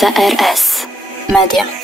ZRS Media.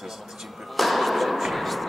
Tak, za tydzień był.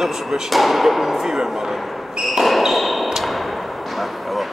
Niedobrze, bo się drugą umówiłem, ale... Tak, brawo.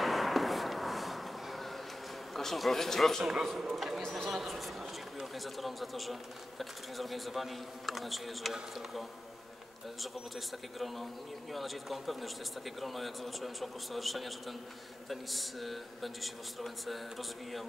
Proszę, Proszę, proszę. Niezwiązane to, że dziękuję organizatorom za to, że taki turniej zorganizowali. Mam nadzieję, że jak tylko, e, że w ogóle to jest takie grono, nie, nie mam nadziei, tylko mam pewność, że to jest takie grono, jak zobaczyłem członków stowarzyszenia, że ten tenis e, będzie się w Ostrowence rozwijał.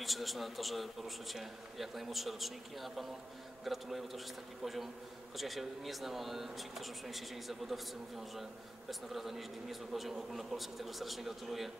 Liczę też na to, że poruszycie jak najmłodsze roczniki, a Panu gratuluję, bo to już jest taki poziom, choć ja się nie znam, ale ci, którzy przy mnie siedzieli zawodowcy mówią, że to jest naprawdę nie, niezły poziom ogólnopolski, także serdecznie gratuluję.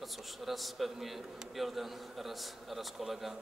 No cóż, raz pewnie Jordan, raz, raz kolega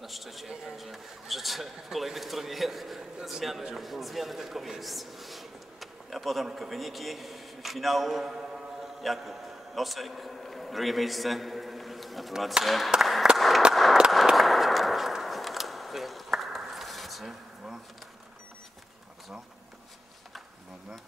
na szczycie, także życzę w kolejnych turniejach zmiany, zmiany tylko miejsc. Ja podam tylko wyniki finału. Jakub Nosek, drugie miejsce. Gratulacje. Dziękuję. Gratulacje. Było. Bardzo. Ładne.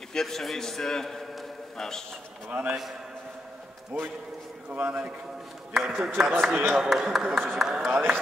I pierwsze miejsce nasz wychowanek, mój wychowanek, Jordan Czarski. Proszę się pochwalić.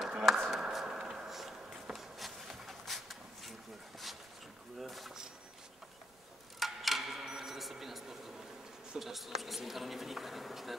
Gratulacje.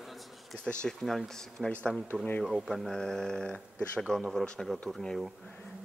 Więc Jesteście finali- finalistami turnieju Open, e, pierwszego noworocznego turnieju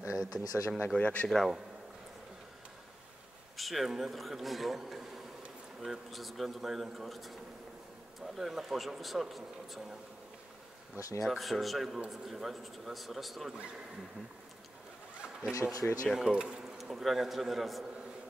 e, tenisa ziemnego. Jak się grało? Przyjemnie, trochę długo, je- ze względu na jeden kort, ale na poziom wysoki oceniam. Właśnie jak, Zawsze e, lżej było wygrywać, już teraz coraz trudniej. jak się Mimo- czujecie mimo jako... ogrania trenera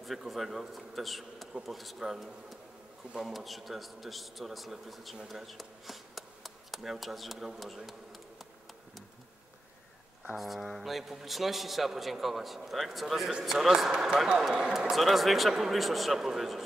wiekowego też kłopoty sprawił. Kuba młodszy też, też coraz lepiej zaczyna grać. Miał czas, że grał gorzej. No i publiczności trzeba podziękować. Tak, coraz, coraz, tak, coraz większa publiczność trzeba powiedzieć.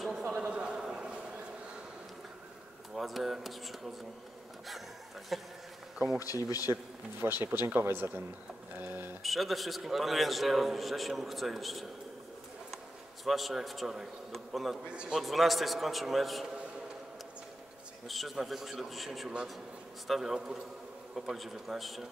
Władze jakieś przychodzą. komu chcielibyście właśnie podziękować za ten... E, Przede wszystkim panu Jędrzejowi, że się mu chce jeszcze. Zwłaszcza jak wczoraj. Do ponad, po 12 skończył mecz. Mężczyzna w wieku 70 lat stawia opór. Chłopak 19.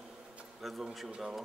Ledwo mu się udało,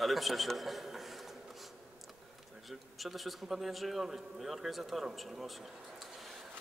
ale przeszedł. Także przede wszystkim panu Jędrzejowi i organizatorom, czyli Mosir.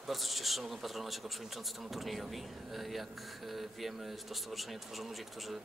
Bardzo się cieszę, że mogę patronować jako przewodniczący temu turniejowi. E, Jak e, wiemy, to stowarzyszenie tworzą ludzie, którzy e,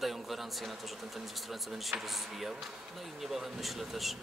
dają gwarancję na to, że ten tenis w będzie się rozwijał. No i niebawem myślę też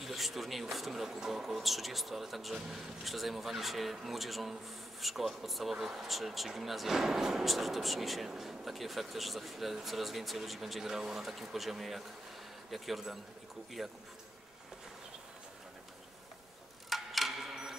ilość turniejów w tym roku było około 30, ale także myślę zajmowanie się młodzieżą w szkołach podstawowych czy, czy gimnazjach. Myślę, że to przyniesie takie efekty, że za chwilę coraz więcej ludzi będzie grało na takim poziomie jak, jak Jordan i, Jakub.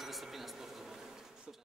Dyscyplina sportu.